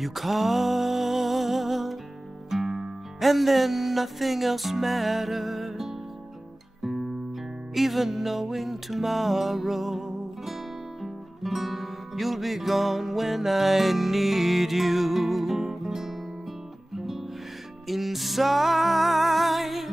You call, and then nothing else matters, even knowing tomorrow you'll be gone when I need you. Inside,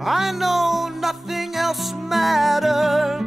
I know nothing else matters,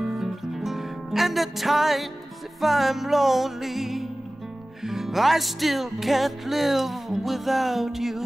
and at times, if I'm lonely, I still can't live without you.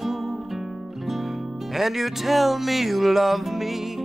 And you tell me you love me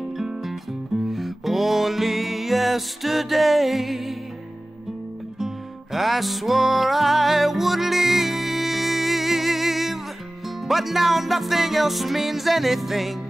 only yesterday. I swore I would leave, but now nothing else means anything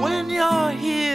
when you're here